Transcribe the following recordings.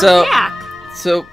So- back. So,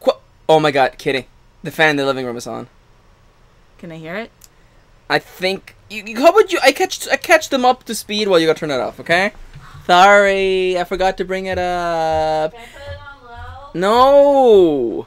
qu- oh my god, Kitty, the fan in the living room is on. Can I hear it? I think. You, you- how about you? I catch I catch them up to speed while you go turn it off. Okay. Sorry, I forgot to bring it up. Can I put it on low? No.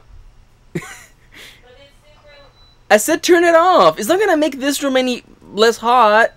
But it's super. I said turn it off. It's not gonna make this room any less hot.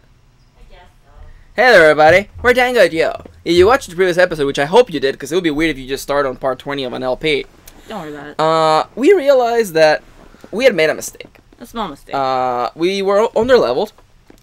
I guess so. Hey there, everybody. We're Dango Duo. If you watched the previous episode, which I hope you did, because it would be weird if you just start on part 20 of an LP, Don't worry about it. uh, we realized that we had made a mistake. A small mistake. Uh, we were under leveled,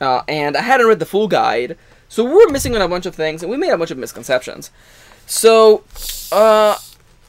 uh, and I hadn't read the full guide, so we were missing on a bunch of things, and we made a bunch of misconceptions. So, uh,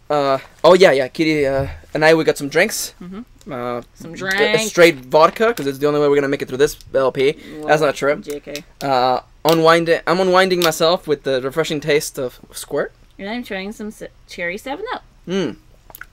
uh, oh yeah, yeah, Kitty, uh, and I, we got some drinks. Mhm. Uh, Some d- straight vodka, because it's the only way we're gonna make it through this LP. That's not true. JK. Uh, unwinding, I'm unwinding myself with the refreshing taste of squirt. And I'm trying some s- cherry 7 Up. Hmm.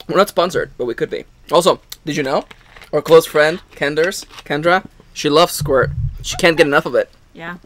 We're not sponsored, but we could be. Also, did you know? Our close friend, Kenders, Kendra, she loves squirt. She can't get enough of it. Yeah.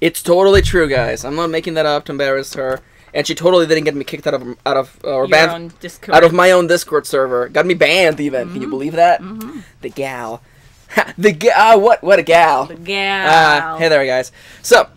It's totally true, guys. I'm not making that up to embarrass her. And she totally didn't get me kicked out of out of uh, or Your banned own Discord. out of my own Discord server. Got me banned even. Can you believe that? Mm-hmm. The gal, the gal. what what a gal. The gal. Uh, hey there, guys. So,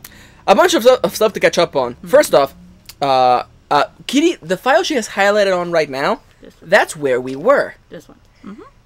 a bunch of, of stuff to catch up on. Mm-hmm. First off, uh, uh, Kitty, the file she has highlighted on right now, that's where we were. This one.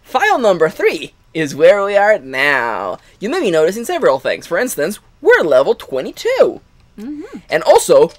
File number three is where we are now. You may be noticing several things. For instance, we're level 22. Mm-hmm. And also,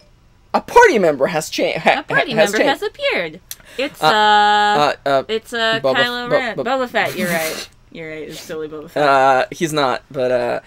a party member has changed. A party member has appeared. It's, uh, Uh, uh, it's, uh, Boba- Kylo Ren. Bo- Boba Fett, you're right. You're right, it's totally Boba Fett. Uh, he's not, but uh,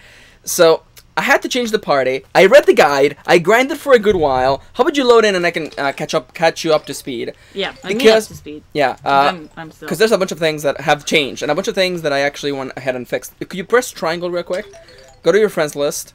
so I had to change the party. I read the guide. I grinded for a good while. How about you load in and I can uh, catch up, catch you up to speed? yeah, I'm because- up to speed. Yeah, 'Cause uh, I'm, I'm still. because there's a bunch of things that have changed and a bunch of things that I actually went ahead and fixed. Could you press triangle real quick? Go to your friends list.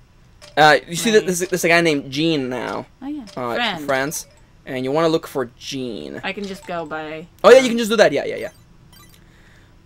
Uh, you see Right. this there's a guy named Gene now. oh, yeah. Uh, Friend. Friends, and you want to look for Gene. I can just go by Oh yeah, you can just do that. Yeah, yeah, yeah.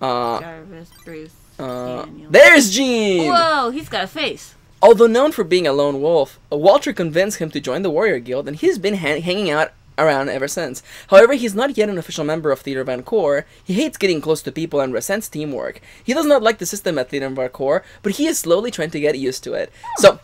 Uh, Jarvis, Bruce, uh, Daniel. there's Gene. Whoa, he's got a face. Although known for being a lone wolf, Walter convinced him to join the Warrior Guild, and he's been ha- hanging out around ever since. However, he's not yet an official member of Theater Vancoor. He hates getting close to people and resents teamwork. He does not like the system at Theater Vancoor, but he is slowly trying to get used to it. So,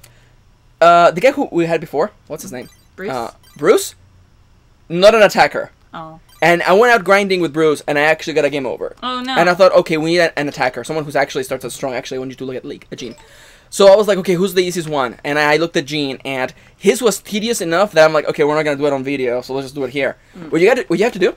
uh, the guy who we had before, what's his name? Bruce. Uh, Bruce? Not an attacker. oh. And I went out grinding with Bruce, and I actually got a game over. Oh no. And I thought, okay, we need an attacker, someone who's actually starts as strong. Actually, I want you to look at League, at Gene. So I was like, okay, who's the easiest one? And I looked at Gene, and his was tedious enough that I'm like, okay, we're not gonna do it on video, so let's just do it here. What you got, what you have to do,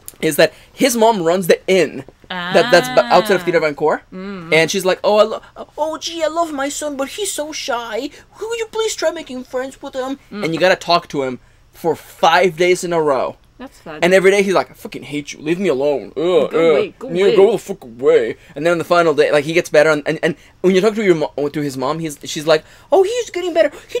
is that his mom runs the inn that that's outside of Theater ah. Vancoor, mm-hmm. and she's like, oh, I lo- oh, gee, I love my son, but he's so shy. Will you please try making friends with him? And mm. you gotta talk to him for five days in a row. That's fun. And every day he's like, I fucking hate you. Leave me alone. Ugh, Go ugh. away, go Yeah, away." go the fuck away. And then on the final day, like he gets better, and, and, and when you talk to your mo- to his mom, he's she's like, oh, he's getting better. He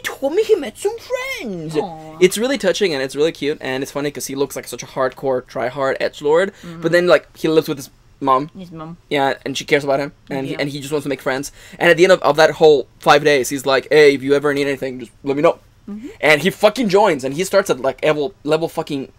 told me he met some friends. Aw. It's really touching and it's really cute and it's funny because he looks like such a hardcore, try hard edge lord. But then like he lives with his mom, His mom. yeah, and she cares about him, and he, and he just wants to make friends. And at the end of, of that whole five days, he's like, hey, if you ever need anything, just let me know. Mm-hmm. And he fucking joins, and he starts at like level level fucking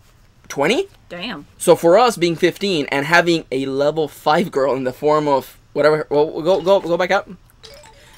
twenty. Damn. So for us being 15 and having a level 5 girl in the form of whatever well go go go back out.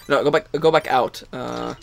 No, go back go back out. Uh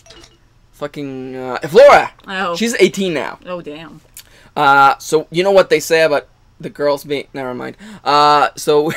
fucking uh Flora. Oh. She's 18 now. Oh damn. Uh so you know what they say about the girls being never mind. Uh so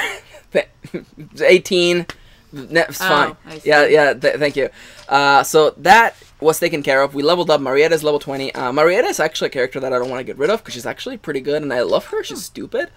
18 That's fine. Oh, see. Yeah, yeah. Th- thank you. Uh, so that was taken care of. We leveled up. Marietta's level twenty. Uh, Marietta is actually a character that I don't want to get rid of because she's actually pretty good, and I love her. Hmm. She's stupid.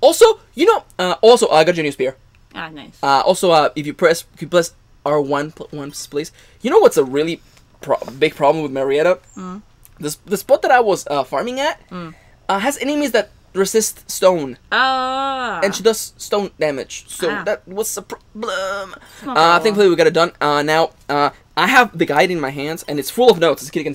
Also, you know. Uh, also, I got your new spear. Ah, nice. Uh, also, uh, if you press, if you press R one once, please. You know what's a really pro- big problem with Marietta? Mm. This the spot that I was uh, farming at uh, has enemies that resist stone, Ah. and she does stone damage. So Ah. that was a problem. Uh, we got it done. Uh, now, uh, I have the guide in my hands, and it's full of notes, as you can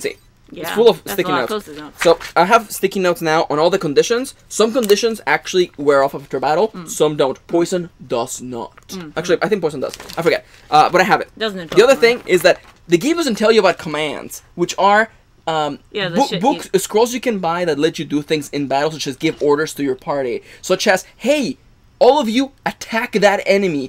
see. yeah, it's full of sticky notes. Post-it notes. So I have sticky notes now on all the conditions. Some conditions actually wear off after battle. Mm. Some don't. Poison does not. Actually, I think poison does. I forget. Uh, but I have it. Doesn't it? The other thing is that the game doesn't tell you about commands, which are um, Yeah, shit books, scrolls you can buy that let you do things in battle, such as give orders to your party, such as, hey, all of you attack that enemy,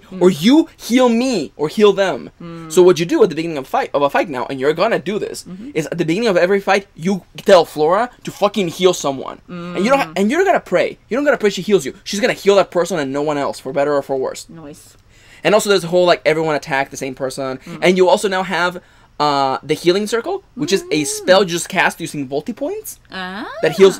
Hmm. or you heal me, or heal them. So what you do at the beginning of fight of a fight now, and you're gonna do this, Mm-hmm. is at the beginning of every fight, you tell Flora to fucking heal someone, and you don't, Mm. ha- and you're gonna pray. You don't gotta pray she heals you. She's gonna heal that person and no one else, for better or for worse. Noise. And also, there's a whole like everyone attack the same person, and you also now have uh, the healing circle, which is a spell just cast using multi points Ah. that heals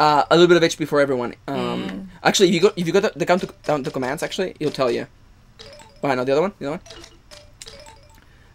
uh, a little bit of HP for everyone. Um, Mm. Actually, if you go if you go to the down to, down to commands, actually, it'll tell you. Oh, not the other one. The other one.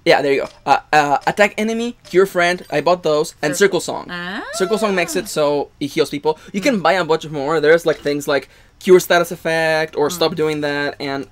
Yeah, there you go. Uh, uh, attack enemy, cure friend. I bought those, and circle song. Ah. Circle Song makes it so it heals people. You can buy a bunch of more. There's like things like cure status effect or stop doing that, and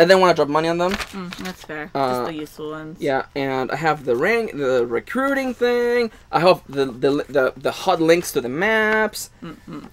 I didn't want to drop money on them. Mm, that's fair. Uh, Just the useful ones. Yeah, and I have the ring, the recruiting thing. I have the the the, the hot links to the maps,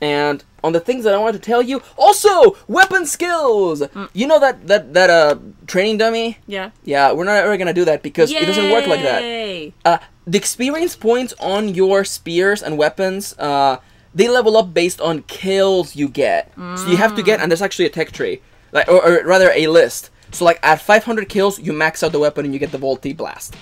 and on the things that I want to tell you. Also, weapon skills. You know that that that uh training dummy. Yeah. Yeah, we're not ever gonna do that because it doesn't work like that. Yay! Uh, the experience points on your spears and weapons, uh, they level up based on kills you get. So you have to get, and there's actually a tech tree, like, or, or rather a list. So like at 500 kills, you max out the weapon and you get the Volti Blast.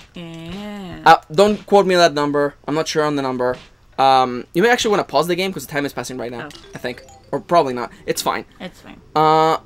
Yeah. Uh, don't quote me on that number. I'm not sure on the number. Um, you may actually want to pause the game because the time is passing right now. Oh. I think, or probably not. It's fine. it's fine. Uh,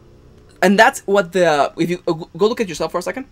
and that's what the if you uh, go look at yourself for a second.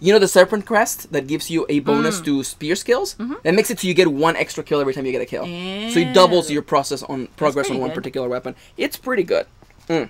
You know the serpent crest that gives you a bonus Mm. to spear skills. Mm-hmm. That makes it so you get one extra kill every time you get a kill. So it doubles your process on progress on one good. particular weapon. It's pretty good. Mm.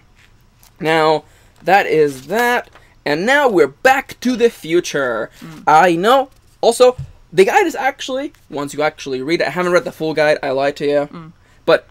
Now that is that, and now we're back to the future. Mm. I know. Also, the guide is actually once you actually read it. I haven't read the full guide. I lied to you, Mm. but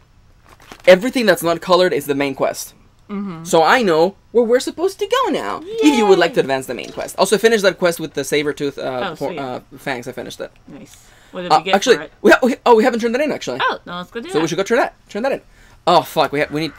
everything that's not colored is the main quest. Mm-hmm. So I know where we're supposed to go now. If you would like to advance the main quest. Also, finish that quest with the saber tooth uh, Oh, uh, fangs. I finished it. Nice. What did Uh, we get actually, we, ha- oh we haven't turned that in actually. Oh, no, let's go do so that. we should go turn that turn that in. Oh fuck, we ha- we need.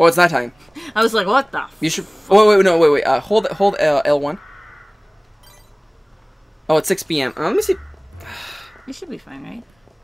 Oh, it's night time. I was like, what the? You should. Oh, wait, wait, no, wait, wait. Uh, hold hold uh, L one. Oh, it's 6 p.m. Uh, let me see. you should be fine, right?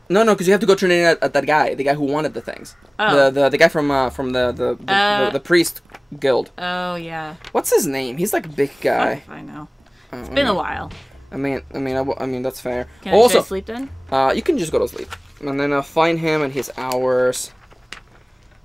No, no, because you have to go turn in at, at that guy, the guy who wanted the things. Oh. The, the the guy from uh, from the the the, Uh. the the priest guild. Oh, yeah. What's his name? He's like a big guy. I know. Uh, It's been a while. I mean, I mean, I, w- I mean that's fair. Can I also, try sleep then? uh, you can just go to sleep, and then uh, find him and his hours.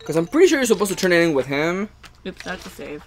Because I'm pretty sure you're supposed to turn it in with him. Oops, that's a save.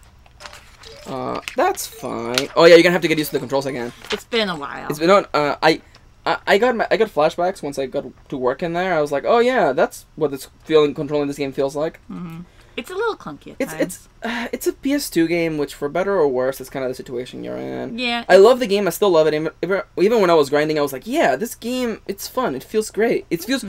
Uh, that's fine. Oh yeah, you're gonna have to get used to the controls again. It's been a while. It's been on. Uh, I, I, I got my, I got flashbacks once I got to work in there. I was like, oh yeah, that's what this feeling controlling this game feels like. Mhm. It's a little clunky at It's times. it's uh, it's a PS2 game, which for better or worse, is kind of the situation you're in. Yeah. I love the game. I still love it. Even, even when I was grinding, I was like, yeah, this game, it's fun. It feels great. It feels,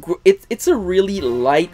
gr- it's it's a really light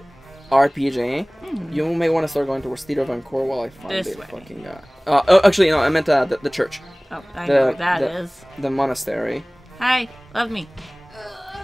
RPG. You may want to start going towards Theater Vancoor while I find This the way. fucking guy. Uh, oh, actually, no, I meant uh, the, the church, oh, I the- know that is. the- the monastery. Hi, love me.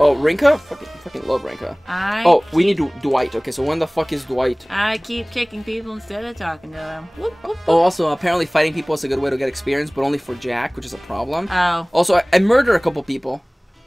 Oh, Rinka? Fucking, fucking love Rinka. I Oh, we need Du- Dwight. Okay, so when the fuck is Dwight? I keep kicking people instead of talking to them. Whoop, whoop, Oh, also, apparently fighting people is a good way to get experience, but only for Jack, which is a problem. Oh, Also, I, I murder a couple people.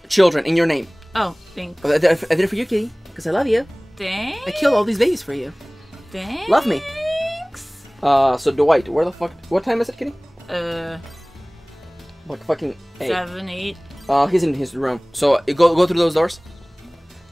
Children, in your name. oh, thanks. I did it for, I did it for you, kitty. Because I love you. Thanks. I killed all these babies for you. Thanks. Love me. Uh, so Dwight, where the fuck? What time is it, kitty? Uh, Like fucking eight. seven, eight. Uh, he's in his room. So you go go through those doors.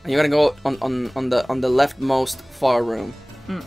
And you're gonna go on on on the on the leftmost far room. Mm.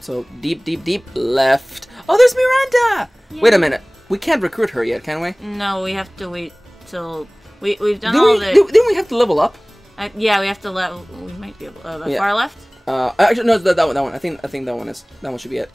So deep, deep, deep left. Oh, there's Miranda. Wait a minute. We can't recruit her yet, can we? No, we have to wait till we we've done Did all we, the. did, didn't we have to level up? Uh, yeah, we have to let. We might be able. Uh, the Yeah. far left. Uh, actually, no, that, that one, that one. I think, I think that one is, that one should be it.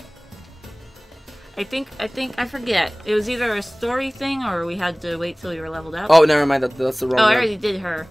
I think. I think. I forget. It was either a story thing or we had to wait till we were leveled up. Oh, never mind. That, that's the wrong Oh, I already did her.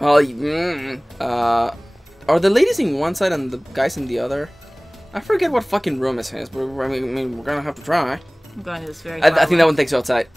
Oh, mm, uh, are the ladies in one side and the guys in the other? I forget what fucking room is his, but I mean, I mean we're gonna have to try. I'm going to this very. I, I think that one takes you outside.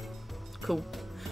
Cool.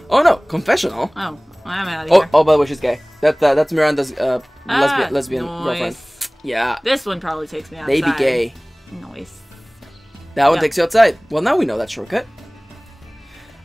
Oh no, confessional. Oh, I'm out of Oh, here. oh, by the way, she's gay. That uh, that's Miranda's uh, Ah, lesbian lesbian girlfriend. Yeah, This one probably takes me outside. they be gay. Noise. That one Yeah. takes you outside. Well, now we know that shortcut.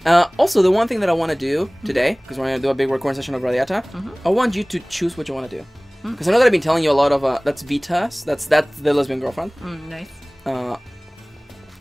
Uh, also, the one thing that I want to do today, because we're going to do a big recording session of Radiata, Mhm. I want you to choose what you want to do. Because I know that I've been telling you a lot of, uh, that's Vitas, that's that's the lesbian girlfriend. Mm, nice. Uh,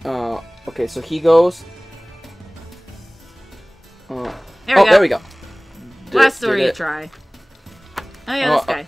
uh, okay, so he goes. Uh, There oh, go. there we go. Last story you try. Oh yeah, Oh, this uh, guy.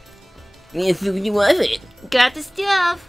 Yes, you love it. Got the stuff.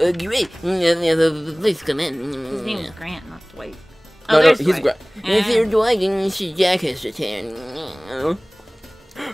Uh, great. Mm, Please come in. His in. name is Grant, not Dwight. Oh, No, no, he's Dwight. great. If you're dragging she jackets to town.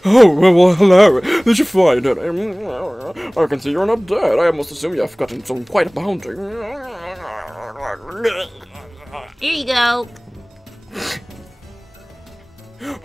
Oh, well, hello. Did you find it? I can see you're not dead. I must assume you've gotten some quite a bounty. Here you go.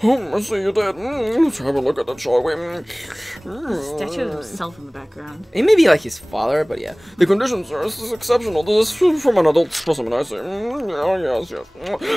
Oh, I see you did. Mm, Let's have a look at that, shall we? Statue of himself in the background. It may be like his father, but yeah. The conditions are this is exceptional. This is from an adult specimen, I see. Mm, Oh, yes, yes.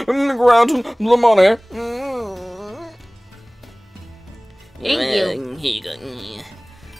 Mm, Grant, the money. Mm. Thank you. Here you go. Yeah.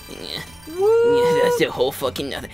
Yeah. Yeah, that's the whole fucking nothing.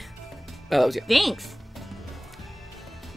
Oh, that was. Thanks.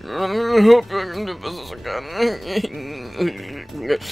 I hope I can do business again.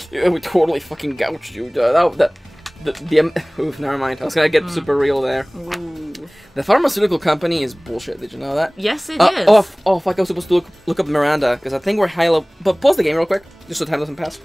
yeah, we totally fucking gouged you. That, that, the, the, oof, never mind. I was gonna get super real there. Ooh. The pharmaceutical company is bullshit. Did you know that? Yes, it is. Uh, oh, f- oh, fuck! I was supposed to look look up Miranda because I think we're high level. But pause the game real quick, just so time doesn't pass.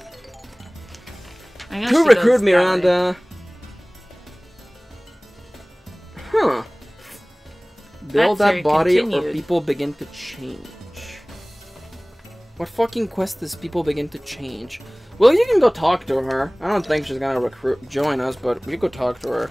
I know To she recruit goes that way. Miranda. Huh. Build That's that body or people begin to change. What fucking quest does people begin to change? Well, you can go talk to her. I don't think she's gonna recruit join us, but we could go talk to her.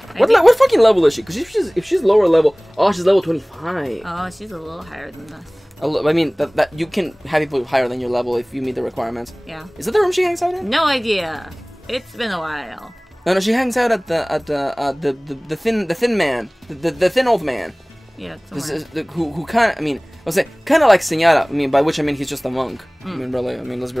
I What, what fucking level is she? Because if she's if she's lower level, oh, she's level twenty five. Oh, she's a little higher than this. I mean that that you can have people higher than your level if you meet the requirements. Yeah. Is that the room she hangs out in? No idea. It's been a while. No, no, she hangs out at the at the uh, the, the the thin the thin man, the the, the thin old man. Yeah, This is the, who who kind of I mean I was say kind of like Senora. I mean by which I mean he's just a monk. I Mm. mean really. I mean let's be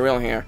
real here.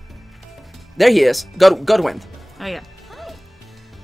There he is. God Godwin. Oh yeah.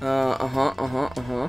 Uh uh huh uh huh uh huh.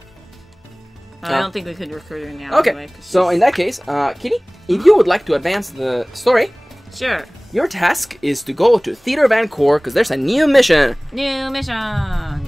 I Ah. don't think we could recruit her now. Okay. Anyway, So in that case, uh, Kitty, if you would like to advance the story, sure. your task is to go to Theater Vancoor because there's a new mission. New mission.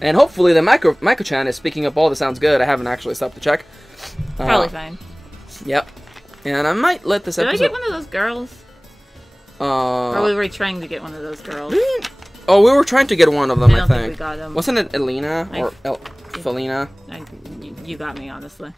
And hopefully the micro Micro-chan is picking up all the sounds good. I haven't actually stopped to check. Uh, Probably fine. Yep. And I might let this Did I episode. get one of those girls? uh, or we were trying to get one of those girls. oh, we were trying to get one of them. I I, think. think we got them. Wasn't it Elena I- or El- Felina? I, you, you got me, honestly.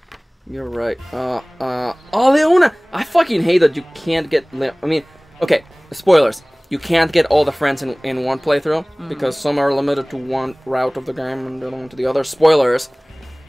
You're right. Uh, uh, oh, Leona! I fucking hate that you can't get. Le- I mean, okay, spoilers. You can't get all the friends in, in one playthrough Mm-hmm. because some are limited to one route of the game and the other one to the other. Spoilers.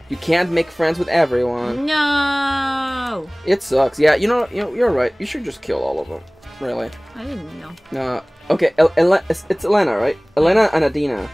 You can't make friends with everyone. No! It sucks. Yeah, you know, you know, you're right. You should just kill all of them. Really. I didn't know. Uh, okay, El- El- it's, it's Elena, right? Elena and Adina.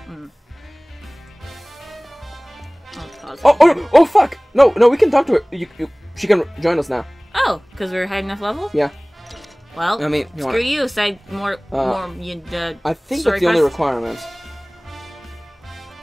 I'll Oh, oh, oh, fuck! No, no, we can talk to her. You, you, she can join us now. Oh, because we're high enough level? Yeah. Well, I mean, you screw wanna- you. Side more, Uh, more. You, uh, I think that's the only quest? requirements.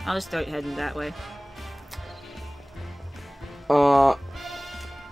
I'll just start heading that way. Uh.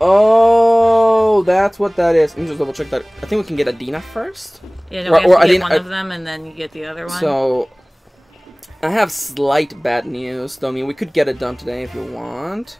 Oh, that's what that is. Let me just double check that. I think we can get Adina first. Yeah, no, Or- we have or to I get one I- of them, and then you get the other one. So, I have slight bad news. Though I mean, we could get it done today if you want.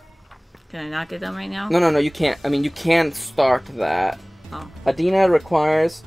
Can I not get them right now? No, no, no, you can't. I mean, you can't start that. Oh. Adina requires.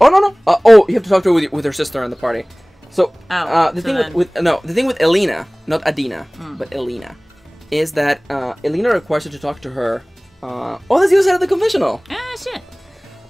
Oh no no! Uh, oh, you have to talk to her with, with her sister in the party. So, Oh, uh, the so thing then- with, with no, the thing with Elena, not Adina, Mm. but Elena, is that uh, Elena requires you to talk to her. Uh, oh, that's the other side of the confessional. Ah, shit.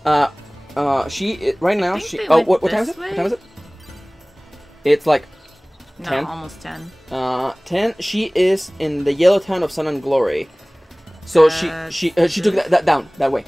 Uh, uh, she right now she. Oh, what, what time is it? way? What time is it? It's like No, Ten? almost 10. uh ten. She is in the yellow town of Sun and Glory. So she she uh, she took that, that down that way.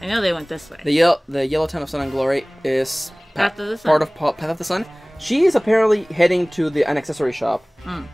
I know they went this way. The yellow the yellow town of Sun and Glory is pa- Path of the Sun. part of Path of the Sun. She is apparently heading to the an accessory shop, Mm.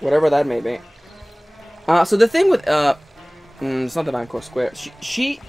whatever that may be. Uh, so the thing with uh, mm, it's not the Vancouver Square. She she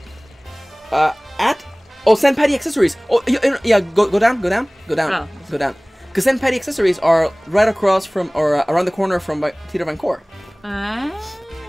uh at oh St. Patty accessories. Oh y- y- yeah, go go down, go down, go down, Oh. go down. Because St. Patty accessories are right across from or uh, around the corner from Theater Vancouver. Uh,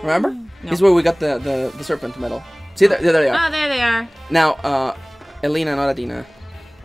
Remember? No. This is where we got the the, the serpent medal. See there, there they are. oh, there they are. Now, uh, Elena, not Adina.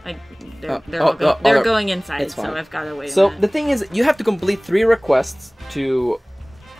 I, they're Oh, they're, oh, all go- oh, they're oh, going inside, so. I've got to wait. So the thing is, you have to complete three requests to,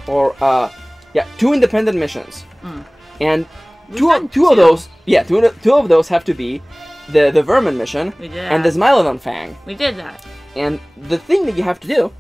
or uh, yeah, two independent missions, Mm. and We've two of, two of those, yeah, two two of those have to be the the vermin mission and the. Smilodon Fang. we did that. And the thing that you have to do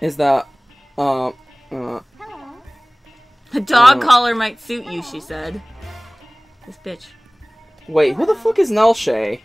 is that, uh, uh, A dog Oh. collar might suit you, she said. This bitch. wait, who the fuck is Nelshay?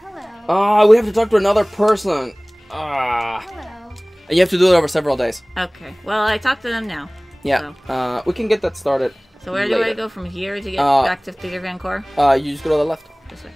Hello. Ah, we have to talk to another person. Ah, Hello. and you have to do it over several days. Okay. Well, I talked to them now. Yeah, uh, we can get that started. So where do I go from here to get Uh, back to Theater Vancoor? Uh, you just go to the left. This way.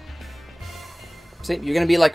See, you're gonna be like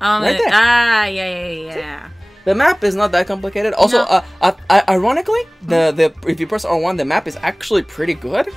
Um, Right there. Ah, yeah, yeah, yeah, yeah. The map is not that complicated. Also, No. uh, uh, ironically, the the if you press R1, the map is actually pretty good.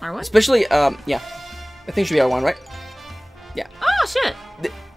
R1. Especially, um, yeah, I think it should be R1, right? Yeah. Oh shit.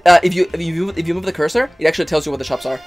Uh, if you if you if you move the cursor, it actually tells you what the shops are.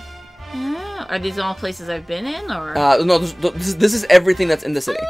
Oh, are these all places I've been in, or? Uh, no, this, this is this is everything that's in the city.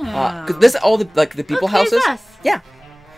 Uh, 'cause Oh. this is all the like the people Look, houses. us. Yeah,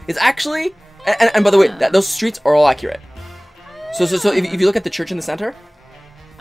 it's actually, and, and, and by the way, that, those streets are all accurate. So so so if, if you look at the church in the center,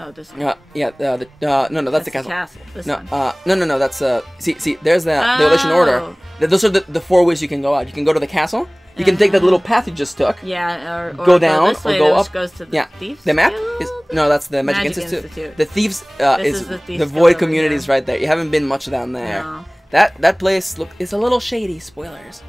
Oh, this one. uh, yeah, uh, the uh, no no that's, the castle. This No, one. uh, no, no, no. That's uh. See, see. There's the the elation order. Oh. Those are the, the four ways you can go out. You can go to the castle. You can take that little path you just took. Yeah, or, or Go down this or go up. goes to the Yeah. thieves. The map Guild? is no. That's the Magic, Magic Institute. Institute. The thieves uh, is, is the the, Thieves void community is right there. You haven't been much down there. No. That that place look is a little shady. Spoilers.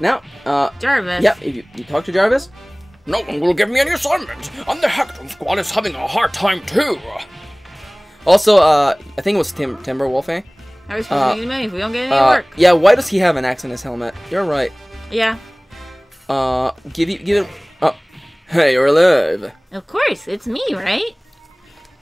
Now, uh, Jarvis. yeah. If you, you talk to Jarvis, No one will give me any assignments, and the Hector Squad is having a hard time too. also, uh, I think it was Tim Timberwolf. Eh? How are we supposed Uh, to make money if we don't get any Uh, work? yeah. Why does he have an axe in his helmet? You're right. Yeah. Uh, give you give it. Oh, hey, you're alive. Of course, it's me, right?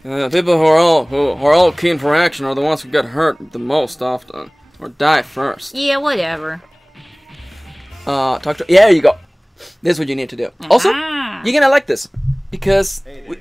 Uh, people who are all who, who are all keen for action are the ones who get hurt the most often, or die first. Yeah, whatever. Uh, talk to. Yeah, you go. This is what you need to do. Also, Ah. you're gonna like this because we,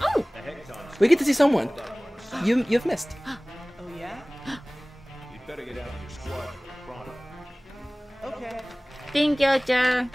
Oh, we get to see someone you you've missed. Oh yeah? You'd better get out of your squad pronto. Okay. thank you, Jar.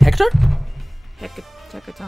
Hector? Hector. check it.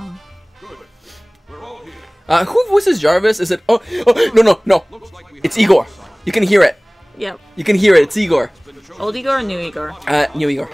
We're all here. Uh, who voices Jarvis? Is it? Oh, oh no no no! Looks like we It's Igor. You can hear it. Yep. You can hear it. It's Igor. Old Igor or new Igor? Uh, new Igor.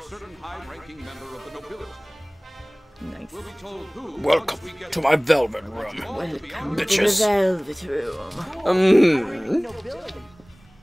Welcome once we get to my velvet room. Welcome to the Bitches. velvet room. Um,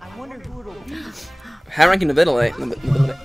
I wonder who it'll be. high-ranking nobility. nobility.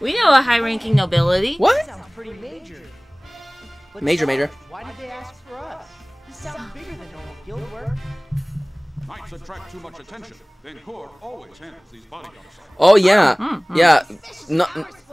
We know a high-ranking nobility. What? Sounds pretty major. Major, major. Why did they ask for us? This sounds bigger than normal guild work. Knights attract too much attention. Vancoor always handles these bodyguards. Oh yeah, mm, mm. yeah. No,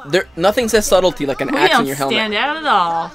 there, nothing says subtlety like an We axe in your helmet. stand out at all.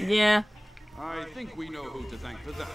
yeah. I think we know who to thank for that.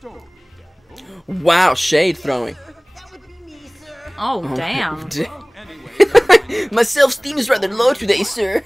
Don't we, Daniel? Wow, shade throwing. Oh, oh damn. Anyway, My self-esteem is rather low today, sir.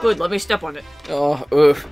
Good, let me step on it. Oh, oof.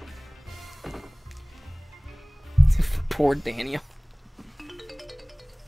Poor Daniel.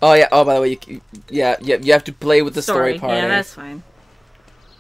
Oh yeah. Oh, by the way, you, yeah, yeah, you have to play with the story, part. Yeah, eh? that's fine.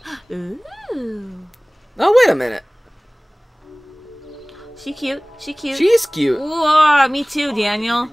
Ooh. Oh wait a minute. She cute. She cute. She's cute. Whoa, me too, Daniel.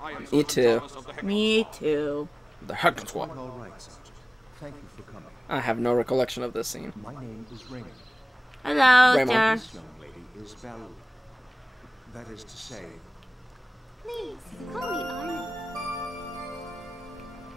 I am so Me too. jealous of the Hector Me too. The Hector Squad. All right, Thank you for coming. I have no recollection of this scene. My name is Raymond. Hello, Raymond. Jar. This young lady is Valerie. That is to say, Please, call me Arnold.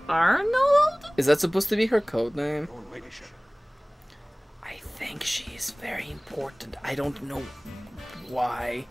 Arnold? Is that supposed to be her code name? I think she is very important. I don't know why.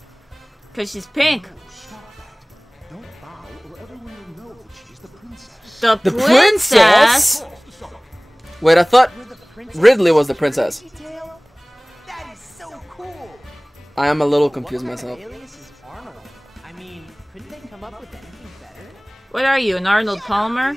Because she's pink. stop that. Don't bow, or everyone will know that she's the princess. The, The princess? princess? Wait, I thought We're the princess. Ridley was the princess. That is so cool. I am a little confused what myself. Of alias is Arnold. I mean, they come up with? What are you, an Arnold Palmer?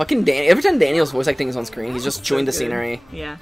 Fucking Dan. Every time Daniel's voice acting is on screen, he's just chewing the scenery. Yeah.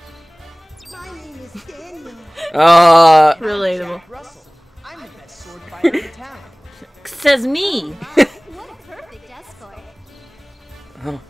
My name is Daniel. Uh, Relatable. Russell. I'm the best sword fighter in town. Says me. What a perfect escort.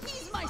He's my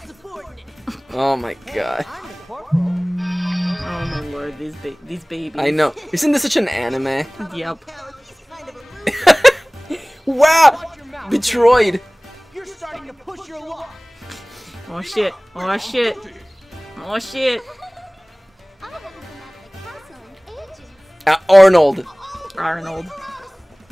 Oh my god. I'm the corporal. Oh my lord, these ba- these babies. I know. Isn't this such an anime? Yep. Hell, he's kind of a rude wow! Watch. Betrayed! You're starting to push your luck. Oh shit. Oh shit. Oh shit. I haven't been out of the castle in ages. Uh, Arnold! Arnold.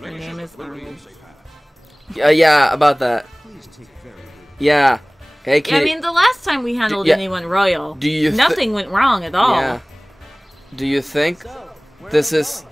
Her name is Arnold. Yeah, yeah, about that. Yeah. Hey, Yeah, I mean, the last time we handled yeah. anyone royal, Do you nothing went wrong at all. Yeah. Do you think this is...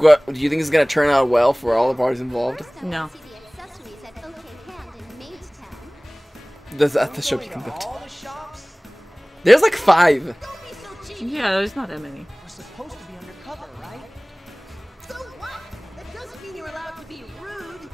Do you think it's gonna turn out well for all the parties involved? No. Town. Does that the shop you can to go to? all the shops? There's like five. So. Yeah, there's not that many. We're supposed to be undercover, right? So what? That doesn't mean you're allowed to be rude.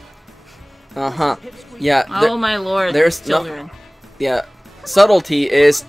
Uh huh. Pipsqueak. Yeah. Oh my lord. there's no- children. yeah. Subtlety is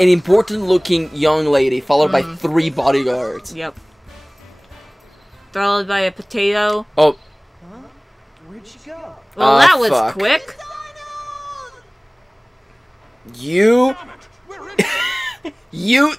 an important-looking young lady followed by three bodyguards. Yep. Followed by a potato. Oh, Huh? Where'd she go? Well, Ah, that was fuck. quick. You, you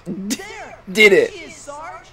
did it. She is Sarge!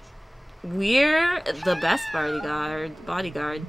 We're the best bodyguard. Bodyguard.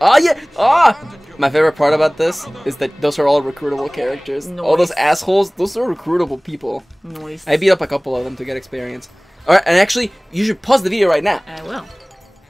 Oh yeah. Ah. My favorite part about this is that those are all recruitable characters. All those assholes, those are recruitable people. Noise. I beat up a couple of them to get experience. All right, and actually, you should pause the video right now. I will.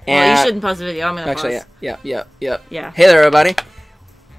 well, you shouldn't pause the video. I'm gonna Actually, pause. yeah, yeah, yeah, yeah. Yeah. Hey there, everybody.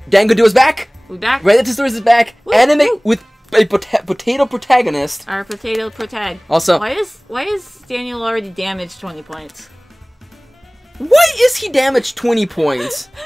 Dango Duo is back. We're back. Radiata Stories is back. Woo, Anime woo. with a pota- potato protagonist. Our potato protag. Also, Why is why is Daniel already damaged 20 points? why is he damaged 20 points?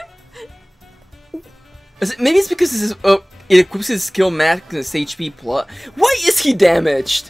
Is it, maybe it's because this is, uh, it equips his skill max and his HP plus. Why is he damaged?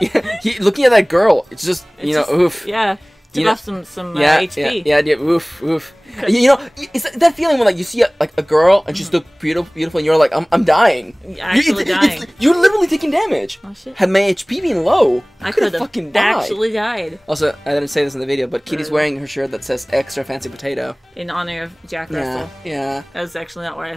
yeah, he, looking at that girl, it's just, It's you know, just- oof. Yeah. You know- off some some uh, yeah, HP. yeah, yeah, yeah, oof, oof. You know, it's that- feeling when like you see a, like a girl and she's look beautiful, beautiful, and you're like, I'm, I'm dying. You're You- Actually it's- dying. you're literally taking damage. Oh shit. Had my HP been low, I could could have fucking died. actually died Also, I didn't say this in the video, but Kitty's Uh. wearing her shirt that says "Extra Fancy Potato." in honor of Jack Yeah, Russell. yeah. That was actually not where I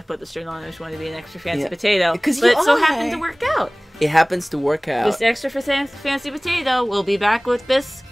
put the shirt on. I just wanted to be an extra fancy potato. Yeah. potato. 'Cause but you it so happened to work out. It happens to work out. This extra fa- fancy potato We'll be back with this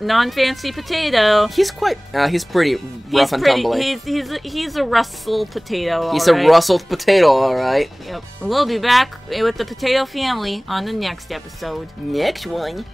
non-fancy potato. He's quite. Uh, he's pretty rough He's and pretty. tumbly. He's he's a, he's a Russell potato. He's a rustled potato, all right. Yep. We'll be back with the potato family on the next episode. Next one.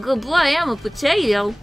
Good boy, I'm a potato.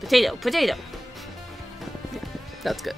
Potato, potato. That's good.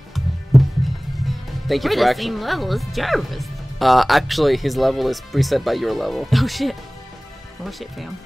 Thank you We're for the actually. same level as Jarvis. Uh, actually, his level is preset by your level. Oh shit. Oh shit, fam.